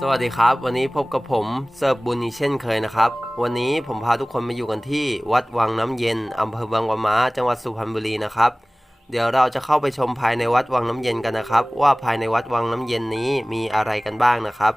สวัสดีครับ วันนี้พบกับผมเซิร์ฟบุญอีเช่นเคยนะครับ วันนี้ผมพาทุกคนมาอยู่กันที่วัดวังน้ำเย็นอำเภอบางปะมาจังหวัดสุพรรณบุรีนะครับ เดี๋ยวเราจะเข้าไปชมภายในวัดวังน้ำเย็นกันนะครับ ว่าภายในวัดวังน้ำเย็นนี้มีอะไรกันบ้างนะครับ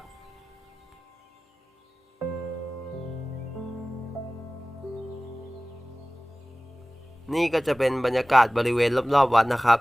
นี่ก็จะเป็นบรรยากาศบริเวณรอบๆวัดนะครับ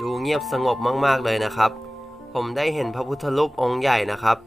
ดูเงียบสงบมากๆเลยนะครับ ผมได้เห็นพระพุทธรูปองค์ใหญ่นะครับ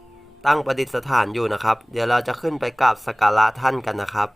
ตั้งประดิษฐานอยู่นะครับ เดี๋ยวเราจะขึ้นไปกราบสักการะท่านกันนะครับ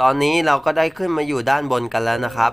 ตอนนี้เราก็ได้ขึ้นมาอยู่ด้านบนกันแล้วนะครับ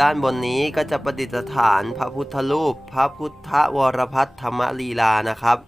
ด้านบนนี้ก็จะประดิษฐานพระพุทธรูป พระพุทธวรพัฒธรรมลีลานะครับ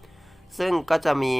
ซึ่งก็จะมี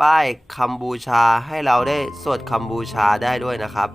ป้ายคำบูชาให้เราได้สวดคำบูชาได้ด้วยนะครับ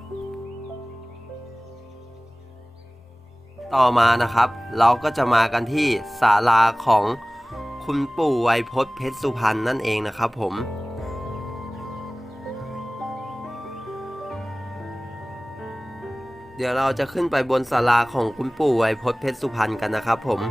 ต่อมานะครับเราก็จะมากันที่ศาลาของคุณปู่ไวยพจน์เพชรสุพรรณนั่นเองนะครับผม เดี๋ยวเราจะขึ้นไปบนศาลาของคุณปู่ไวยพจน์เพชรสุพรรณกันนะครับผม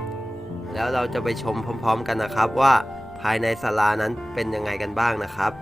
แล้วเราจะไปชมพร้อม ๆ กันนะครับว่าภายในศาลานั้นเป็นยังไงกันบ้างนะครับ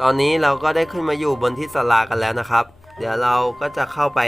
ตอนนี้เราก็ได้ขึ้นมาอยู่บนที่ศาลากันแล้วนะครับ เดี๋ยวเราก็จะเข้าไป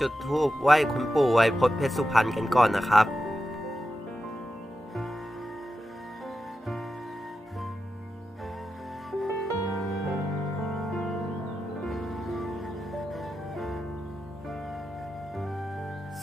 จุดธูปไหว้คุณปู่ไวยพจน์เพชรสุพรรณกันก่อนนะครับ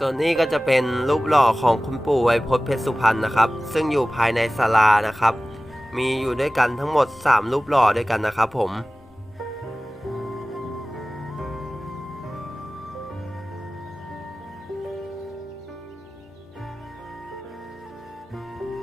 ส่วนนี้ก็จะเป็นรูปหล่อของคุณปู่ไวยพจน์เพชรสุพรรณนะครับ ซึ่งอยู่ภายในศาลานะครับ มีอยู่ด้วยกันทั้งหมด 3 รูปหล่อด้วยกันนะครับผม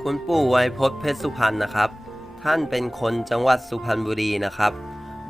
คุณปู่ไวยพจน์เพชรสุพรรณนะครับ ท่านเป็นคนจังหวัดสุพรรณบุรีนะครับ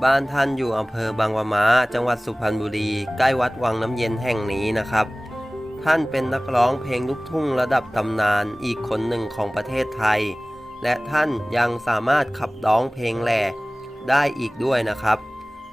บ้านท่านอยู่อำเภอบางปะมาจังหวัดสุพรรณบุรี ใกล้วัดวังน้ำเย็นแห่งนี้นะครับ ท่านเป็นนักร้องเพลงลูกทุ่งระดับตำนานอีกคนหนึ่งของประเทศไทย และท่านยังสามารถขับร้องเพลงแหล่ได้อีกด้วยนะครับ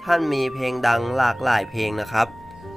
ท่านมีเพลงดังหลากหลายเพลงนะครับ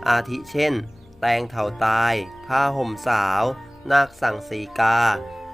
อาทิเช่น แตงเถาตาย ผ้าห่มสาว นาคสั่งสีกา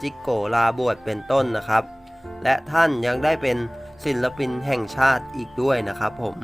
จิกโกลาบวชเป็นต้นนะครับ และท่านยังได้เป็นศิลปินแห่งชาติอีกด้วยนะครับผม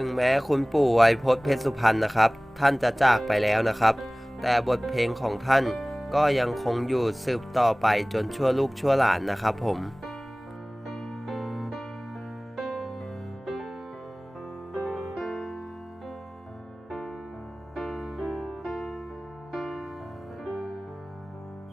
ถึงแม้คุณปู่ไวยพจน์เพชรสุพรรณนะครับ ท่านจะจากไปแล้วนะครับ แต่บทเพลงของท่านก็ยังคงอยู่สืบต่อไปจนชั่วลูกชั่วหลานนะครับผม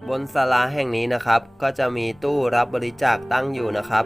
บนศาลาแห่งนี้นะครับ ก็จะมีตู้รับบริจาคตั้งอยู่นะครับ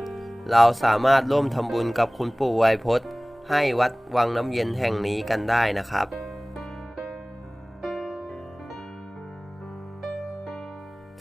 เราสามารถร่วมทำบุญกับคุณปู่ไวยพจน์ ให้วัดวังน้ำเย็นแห่งนี้กันได้นะครับ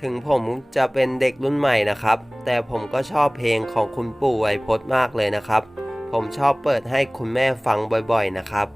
ถึงผมจะเป็นเด็กรุ่นใหม่นะครับ แต่ผมก็ชอบเพลงของคุณปู่ไวพจน์มากเลยนะครับ ผมชอบเปิดให้คุณแม่ฟังบ่อยๆนะครับ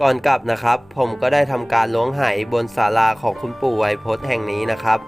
ก่อนกลับนะครับ ผมก็ได้ทำการล้วงไหบนศาลาของคุณปู่ไวพจน์แห่งนี้นะครับ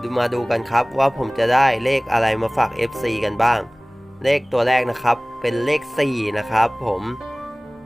ดูมาดูกันครับว่าผมจะได้เลขอะไรมาฝาก FC กันบ้าง เลขตัวแรกนะครับ เป็นเลข 4 นะครับผม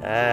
อ่า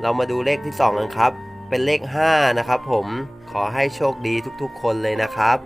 เรามาดูเลขที่ 2 กันครับ เป็นเลข 5 นะครับผมขอให้โชคดีทุกๆ คนเลยนะครับ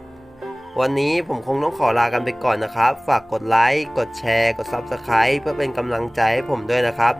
วันนี้ผมคงต้องขอลากันไปก่อนนะครับ ฝากกดไลค์ กดแชร์ กด Subscribe เพื่อเป็นกำลังใจให้ผมด้วยนะครับ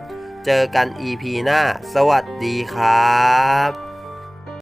เจอกัน EP หน้า สวัสดีครับ